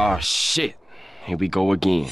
Oh shit. Here we go again.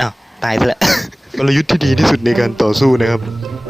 อ้าวตายซะแล้ว กลยุทธ์ที่ดีที่สุดในการต่อสู้นะครับ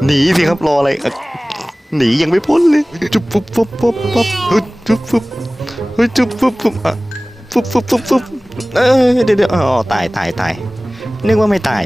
หนีสิครับรออะไรอะหนียังไม่พ้นเลย จุ๊บปุ๊บปุ๊บปุ๊บปุ๊บเฮ้ยจุ๊บปุ๊บเฮ้ยจุ๊บปุ๊บปุ๊บอะปุ๊บปุ๊บปุ๊บปุ๊บเอ้ยเดี๋ยวเดี๋ยวอ๋อตายตายตายนึกว่าไม่ตาย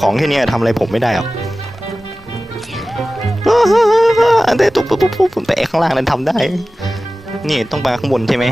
ของแค่นี้ทำอะไรผมไม่ได้หรอกแต่ตุ๊บปุ๊บปุ๊บผมไปข้างล่างนั้นทำได้ นี่ต้องไปข้างบนใช่ไหม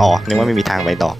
อ๋อ นึกว่าไม่มีทางไปต่อ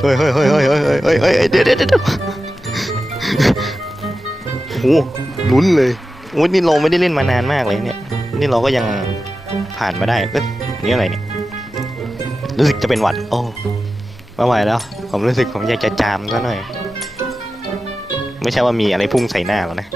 เฮ้ยเฮ้ยเฮ้ยเฮ้ยเฮ้ยเฮ้ยเฮ้ยเดี๋ยวเดี๋ยวเดี๋ยวโอ้ลุ้นเลยโอ้ยนี่เราไม่ได้เล่นมานานมากเลยเนี่ย นี่เราก็ยังผ่านมาได้เอ๊ะนี่อะไรเนี่ย รู้สึกจะเป็นหวัด โอ้ ไม่ไหวแล้ว ผมรู้สึกผมอยากจะจามซะหน่อย ไม่ใช่ว่ามีอะไรพุ่งใส่หน้าหรอกนะ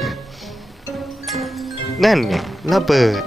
นั่นไงระเบิด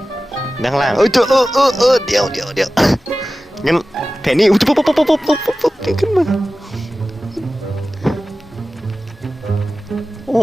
ด้านล่าง เอ้ยเจอเออเออเออเดี๋ยวเดี๋ยวเดี๋ยวงั้นแผนนี้อุ๊บปุ๊บปุ๊บปุ๊บปุ๊บปุ๊บปุ๊บขึ้นมา โอ้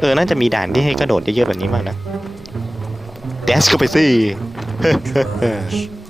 เออ น่าจะมีด่านที่ให้กระโดดเยอะๆแบบนี้มากนะเดสก็ไปสิ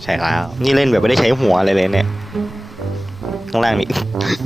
ใช่แล้ว นี่เล่นแบบไม่ได้ใช้หัวอะไรเลยเนี่ย ข้างล่างนี่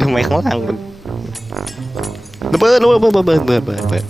ทำไมข้างล่างมันระเบิดระเบิดระเบิดระเบิดระเบิดระเบิด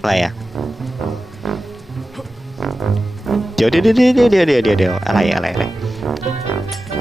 อะไรอะ เดี๋ยวเดี๋ยวเดี๋ยวเดี๋ยวเดี๋ยวเดี๋ยวเดี๋ยวอะไรอะไรอะไร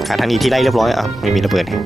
หาทางหนี้ที่ไล่เรียบร้อยอะไม่มีระเบิดให้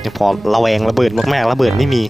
เดี๋ยพอระแวงระเบิดมากๆระเบิดไม่มี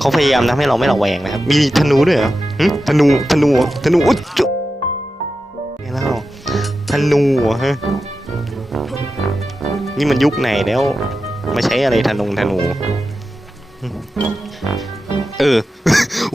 เขาพยายามทำให้เราไม่ระแวงนะครับ มีธนูด้วยเหรอธนูธนูธนูอุ๊ยจุ ธนูเหรอฮะ นี่มันยุคไหนแล้ว มาใช้อะไรธนงธนู เออ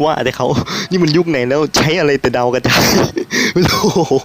ว่าแต่เขานี่มันยุคไหนแล้ว ใช้อะไรแต่เดากระจายโอ้โห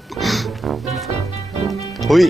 เฮ้ย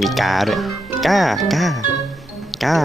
มีกาด้วยกากากา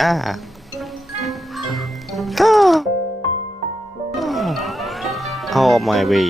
กา เอา my way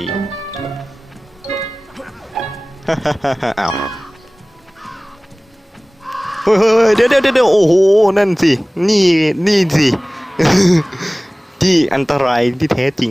อ้าวเฮ้ยเดี๋ยวเดี๋ยวเดี๋ยวโอ้โห นั่นสิ นี่ นี่สิ ที่อันตรายที่แท้จริง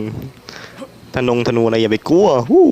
ธนงธนูอะไรอย่าไปกลัวฮู้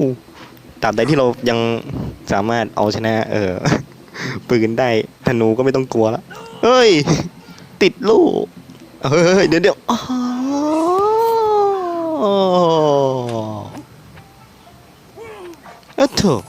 ตราบใดที่เรายังสามารถเอาชนะ เออ ปืนได้ ธนูก็ไม่ต้องกลัวละเฮ้ย ติดลูกเฮ้ยเฮ้ยเดี๋ยวเดี๋ยว อ๋อเออเถอะ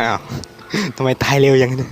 อ้าวทำไมตายเร็วยังเนี่ย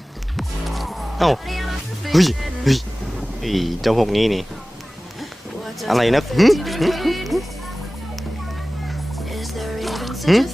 เอ้าเฮ้ยเฮ้ยไอ้เจ้าพวกนี้นี่ อะไรนะหึหึหึ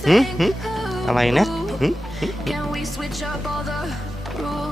หึหึอะไรนะหึจ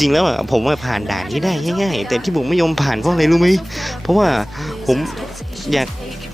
ริง ๆ แล้วอะผมว่าผ่านด่านนี้ได้ง่ายๆ แต่ที่ผมไม่ยอมผ่านเพราะอะไรรู้ไหมเพราะว่าผมอยาก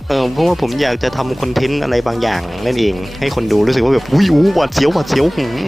เออเพราะว่าผมอยากจะทำคอนเทนต์อะไรบางอย่างนั่นเอง ให้คนดูรู้สึกว่าแบบอุ้ยอู้หวาดเสียวหวาดเสียวหืม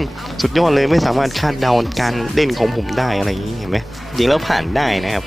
สุดยอดเลยไม่สามารถคาดเดาการเล่นของผมได้อะไรอย่างนี้เห็นไหมจริงแล้วผ่านได้นะครับ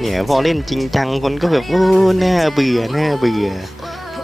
เนี่ยพอเล่นจริงจังคนก็แบบโอ้หน่าเบื่อหน่าเบื่อ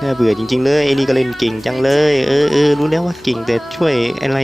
น่าเบื่อจริงๆเลยไอ้นี่ก็เล่นเก่งจังเลย เออเออรู้แล้วว่าเก่งแต่ช่วยอะไร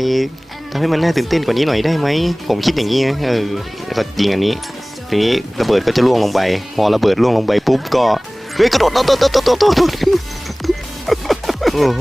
ทำให้มันน่าตื่นเต้นกว่านี้หน่อยได้ไหม ผมคิดอย่างนี้นะเออแล้วก็ยิงอันนี้ ทีนี้ระเบิดก็จะล่วงลงไป พอระเบิดล่วงลงไปปุ๊บก็เฮ้ยกระโดดโดดโดดโดดโดดโดดโดดโอ้โห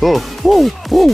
โอ้โหโอ้โห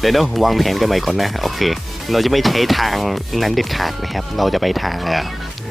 เดี๋ยวเราวางแผนกันใหม่ก่อนนะโอเค เราจะไม่ใช้ทางนั้นเด็ดขาดนะครับ เราจะไปทาง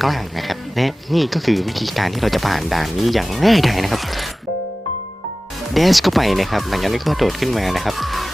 กลางนะครับและนี่ก็คือวิธีการที่เราจะผ่านด่านนี้อย่างง่ายดายนะครับ เดชเข้าไปนะครับ หลังจากนั้นก็โดดขึ้นมานะครับ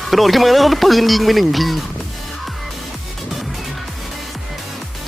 กระโดดขึ้นมาแล้วก็ปืนยิงไปหนึ่งที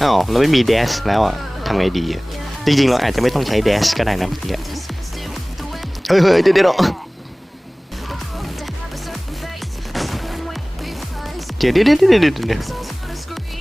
อ้าวเราไม่มีเดชแล้วอะทำไงดี จริงๆ เราอาจจะไม่ต้องใช้เดชก็ได้นะเพื่อนเฮ้ยเฮ้ยเดี๋ดี๋ยเดี๋ยวเดี๋ยวเดี๋ยวเดี๋ยว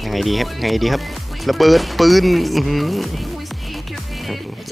ยังไงดีครับยังไงดีครับระเบิดปืน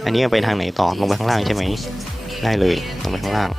อันนี้ไปทางไหนต่อลงไปข้างล่างใช่ไหมได้เลยลงไปข้างล่าง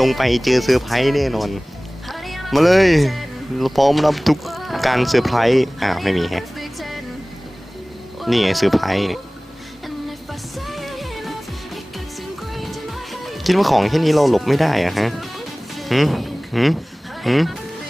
ลงไปเจอเซอร์ไพรส์แน่นอน มาเลยพร้อมรับทุกการเซอร์ไพรส์อ้าวไม่มีแฮะนี่ไงเซอร์ไพรส์เนี่ยคิดว่าของแค่นี้เราหลบไม่ได้อะฮะหืมหืมหืม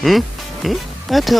หืมหืมอ้าวโถ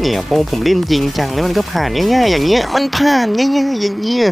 เนี่ยพอผมเล่นจริงจังแล้วมันก็ผ่านง่ายๆ อย่างเงี้ย มันผ่านง่ายๆ อย่างเงี้ย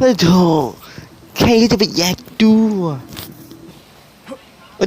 อ้วโถใครก็จะไปแยกดู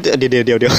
เดี๋ยวเดี๋ยวเดี๋ยวเดี๋ยว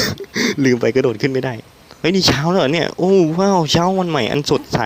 ลืมไปกระโดดขึ้นไม่ได้ เฮ้ยนี่เช้าแล้วเหรอเนี่ย โอ้ว้าวเช้าวันใหม่อันสดใส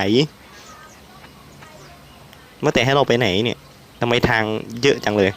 เมื่อแต่ให้เราไปไหนเนี่ยทำไมทางเยอะจังเลย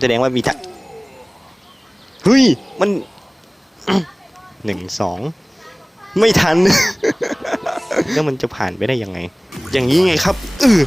แสดงว่ามีทางเฮ้ย มันหนึ่งสองไม่ทัน แล้วมันจะผ่านไปได้ยังไง อย่างนี้ไงครับเออ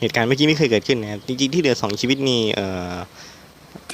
เหตุการณ์เมื่อกี้ไม่เคยเกิดขึ้นนะครับจริงๆที่เหลือสองชีวิตนี่เออ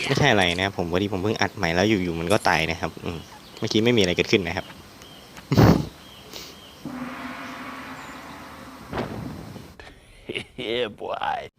ไม่ใช่อะไรนะครับผมพอดีผมเพิ่งอัดใหม่แล้วอยู่ๆมันก็ตายนะครับอืมเมื่อกี้ไม่มีอะไรเกิดขึ้นนะครับ yeah, boy.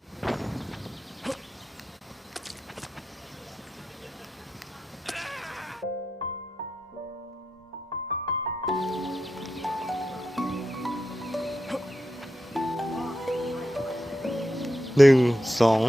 หนึ่งสอง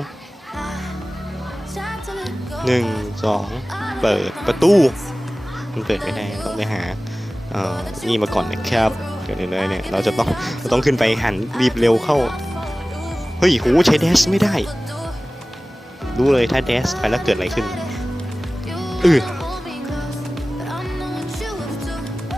หนึ่งสองเปิดประตูมันเปิดไม่ได้ต้องไปหาเอ่อนี่มาก่อนนะครับเดี๋ยวเลยเนี่ยเราจะต้องเราต้องขึ้นไปหันรีบเร็วเข้าเฮ้ยหูใช้เดสไม่ได้ รู้เลยถ้าเดสไปแล้วเกิดอะไรขึ้นออ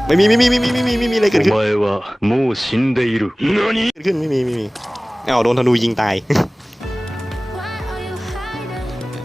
ไม่มีไม่มีไม่มีไม่มีไม่มีอะไรเกิดขึ้นโอ้ยว่ามูชินเดรุเกิดขึ้นไม่มีไม่มีอ้าโดนธนูยิงตาย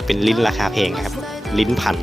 เป็นลิ้นราคาแพงนะครับ ลิ้นพัน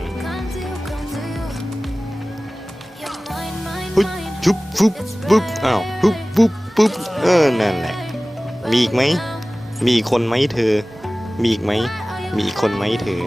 ปุ๊บชุบฟุบปุ๊บอ้าวปุ๊บปุ๊บปุ๊บเออนั่นแหละ มีอีกไหม มีอีกคนไหมเธอ มีอีกไหม มีอีกคนไหมเธอ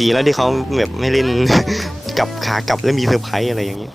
ดีแล้วที่เขาแบบไม่เล่นกับขากลับแล้วมีเซอร์ไพรส์อะไรอย่างนี้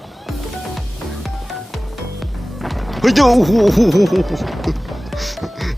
เฮ้ยเจ้าโอ้โห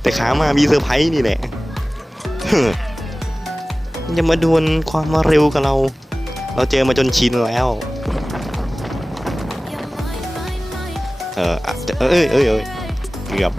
แต่ขามามีเซอร์ไพรส์นี่แหละ จะมาดวลความมาเร็วกับเรา เราเจอมาจนชินแล้ว เอออะเอ้ยเอ้ยเอ้ยเกือบ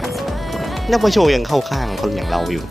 นักประโชว์ยังเข้าข้างคนอย่างเราอยู่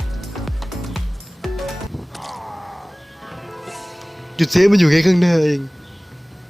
จุดเซฟมันอยู่แค่ข้างหน้าเอง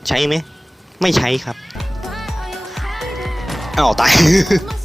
ใช้ไหม ไม่ใช้ครับอ้าวตาย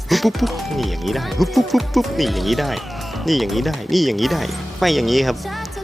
ปุ๊บปุ๊บปุ๊บนี่อย่างนี้ได้ปุ๊บปุ๊บปุ๊บปุ๊บนี่อย่างนี้ได้ นี่อย่างนี้ได้ นี่อย่างนี้ได้ไปอย่างนี้ครับ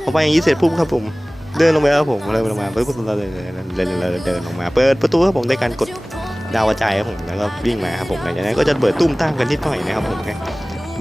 พอไปอย่างนี้เสร็จปุ๊บครับผม เดินลงไปครับผมเดินลงมาปุ๊บปุ๊บเดินเดินเดินเดินเดินลงมา เปิดประตูครับผมในการกดดาวกระจายครับผมแล้วก็วิ่งมาครับผมหลังจากนั้นก็จะเปิดตุ้มตามกันนิดหน่อยนะครับผม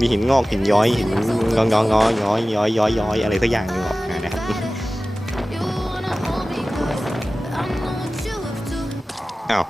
มีหินงอกหินย้อยหินงองงอย้อยย้อยย้อยย้อยอะไรสักอย่างหนึงออกมานะครับอ้าว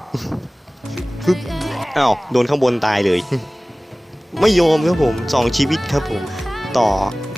อ้าวโดนข้างบนตายเลย ไม่ยอมครับผมสองชีวิตครับผม ต่อ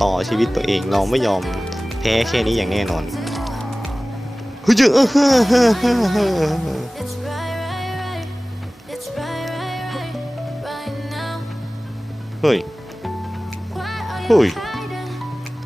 ต่อชีวิตตัวเองเราไม่ยอม แพ้แค่นี้อย่างแน่นอนเฮ้ยเจ้าเออเฮ้อเฮ้อเฮ้อเฮ้อ It's right, right, right. It's right, right, right. Right now. เฮ้ย Why are you Ui. hiding?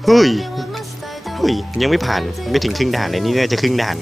เฮ้ย What must I do? เฮ้ย ยังไม่ผ่านไม่ถึงครึ่งด่านเลยนี่น่าจะครึ่งด่าน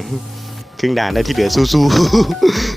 ครึ่งด่านแล้วที่เหลือสู้สู้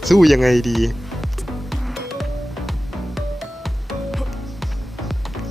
สู้ยังไงดี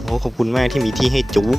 โอ้ขอบคุณมากที่มีที่ให้จุ๊บ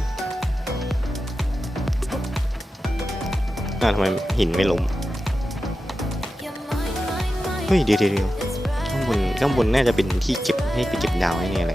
อ่าวทำไมหินไม่ล้มเฮ้ยเดี๋ยวเดี๋ยวข้างบนข้างบนน่าจะเป็นที่เก็บให้ไปเก็บดาวให้เนี่ยอะไร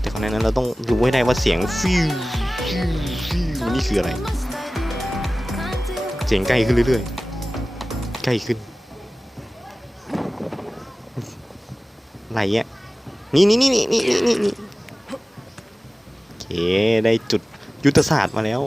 แต่คนนั้นเราต้องรู้ให้ได้ว่าเสียงฟิวฟิวฟิวนี่คืออะไร เสียงใกล้ขึ้นเรื่อยๆใกล้ขึ้นอะไหลอะนี่นี่นี่นี่นี่นี่นี่โอเคได้จุดยุทธศาสตร์มาแล้ว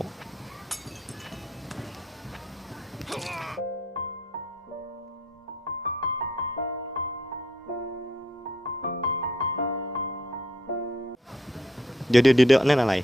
เดี๋ยวเดี๋ยวเดี๋ยวนั่นอะไร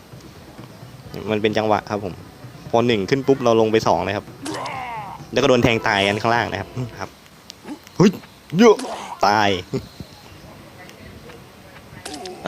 มันเป็นจังหวะครับผม พอหนึ่งขึ้นปุ๊บเราลงไปสองเลยครับ แล้วก็โดนแทงตายกันข้างล่างนะครับ ครับ เฮ้ยเยอะตาย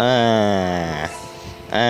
อ่า อ่า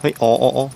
เฮ้ย อ๋ออ๋ออ๋อ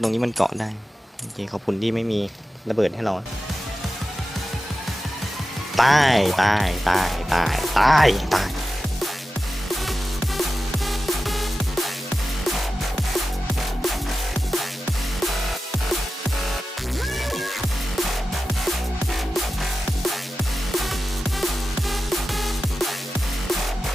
ตรงนี้มันเกาะได้โอเคขอบคุณที่ไม่มีระเบิดให้เราตายตายตายตายตายตาย